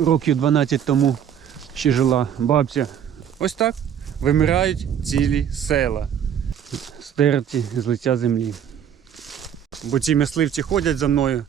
років 12 тому ще жила бабця. Ось так вимирають цілі села, стерті з лиця землі. Бо ці мисливці ходять за мною.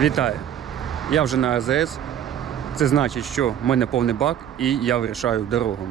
Вітаю! Я вже на АЗС. Це значить, що в мене повний бак і я вирішаю дорогу.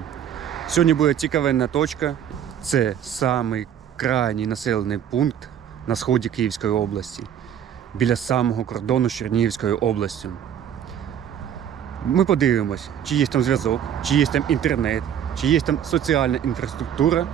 Сьогодні буде цікавенна точка. Це самий крайній населений пункт на сході Київської області, біля самого кордону з Чернігівською областю. Ми подивимось, чи є там зв'язок, чи є там інтернет, чи є там соціальна інфраструктура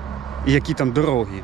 і які там дороги.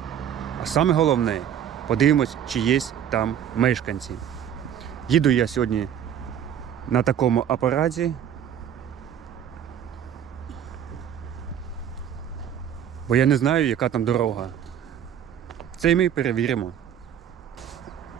А саме головне, подивимось, чи є там мешканці. Їду я сьогодні на такому апараті. Бо я не знаю, яка там дорога. Це ми перевіримо.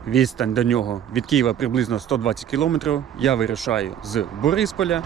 Відстань до нього від Києва приблизно 120 кілометрів. Я вирушаю з Борисполя.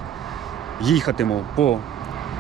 Їхатиму по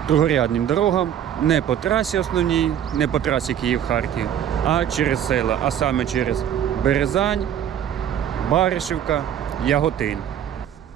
другорядним дорогам, не по трасі основній, не по трасі Київ-Харків, а через села, а саме через Березань, Баришівка, Яготин.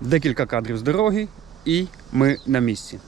Декілька кадрів з дороги, і ми на місці.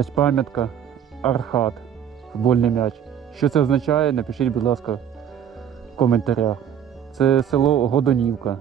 Якась пам'ятка Архат, футбольний м'яч. Що це означає, напишіть, будь ласка, в коментарях. Це село Годонівка.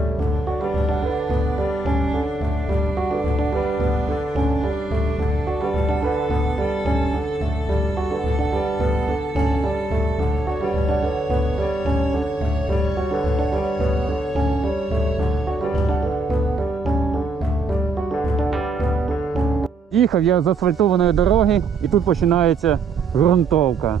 Їхав я з асфальтованої дороги і тут починається ґрунтовка.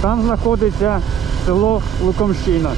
Там знаходиться село Лукомщина.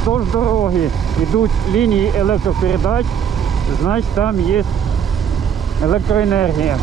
Вздовж дороги йдуть лінії електропередач, значить там є електроенергія.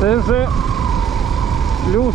Це вже плюс.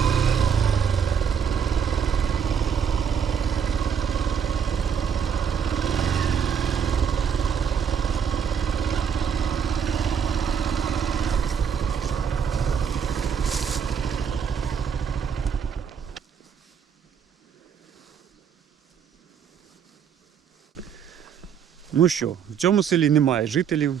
Ну що, в цьому селі немає жителів.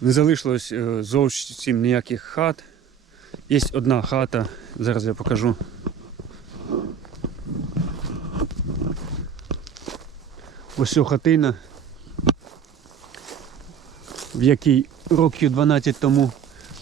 Не залишилось е, зовсім ніяких хат. Є одна хата, зараз я покажу. Ось ця хатина, в якій років 12 тому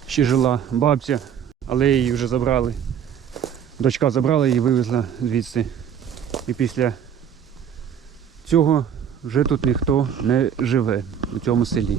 ще жила бабця, але її вже забрали. Дочка забрала її, вивезла звідси. І після цього вже тут ніхто не живе у цьому селі.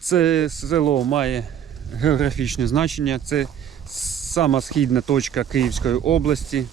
Це село має географічне значення. Це сама східна точка Київської області.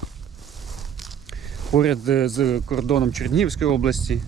Поряд з- з кордоном Чернігівської області.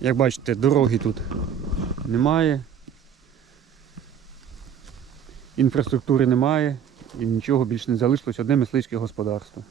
Як бачите, дороги тут немає. Інфраструктури немає і нічого більше не залишилось, одне мисливське господарство.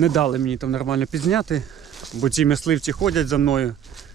Не дали мені там нормально підзняти, бо ці мисливці ходять за мною,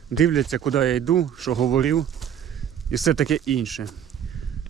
дивляться, куди я йду, що говорю, і все таке інше.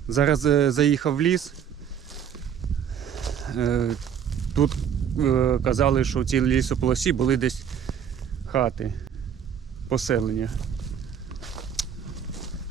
Зараз е, заїхав в ліс. Е, Тут е, казали, що в цій лісополосі були десь хати, поселення.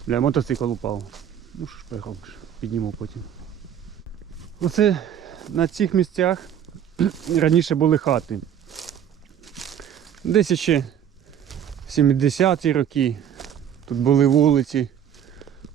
Бля, мотоцикл упав. Ну що ж переробиш, підніму потім. Оце на цих місцях раніше були хати. Десь ще 70-ті роки тут були вулиці,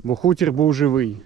бо хутір був живий.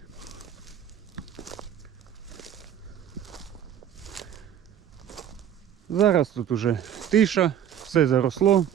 Зараз тут уже тиша, все заросло.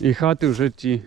І хати вже ті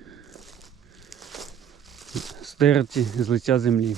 стерті з лиця землі.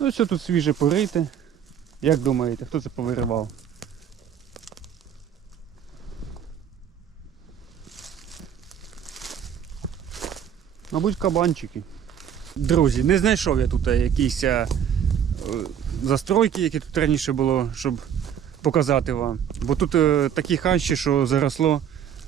Ну, що тут свіже порите. Як думаєте, хто це повиривав? Мабуть, кабанчики. Друзі, не знайшов я тут якісь е, застройки, які тут раніше було, щоб показати вам. Бо тут е, такі хащі, що заросло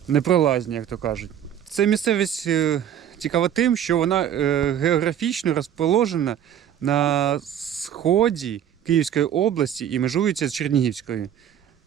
непролазні, як то кажуть. Це місцевість е, цікава тим, що вона е, географічно розположена на сході Київської області і межується з Чернігівською.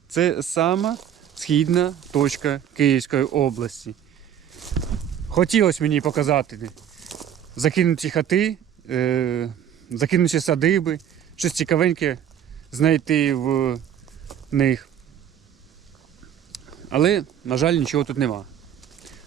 Це сама східна точка Київської області. Хотілося мені показати закинуті хати, е, закинуті садиби, щось цікавеньке знайти в них. Але, на жаль, нічого тут нема.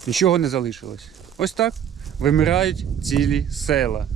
Нічого не залишилось. Ось так вимирають цілі села.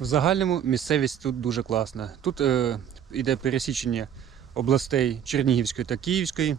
В загальному місцевість тут дуже класна. Тут е, йде пересічення областей Чернігівської та Київської.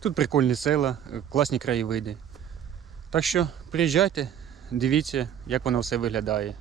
Тут прикольні села, е, класні краєвиди. Так що приїжджайте, дивіться, як воно все виглядає.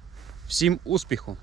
Всім успіху!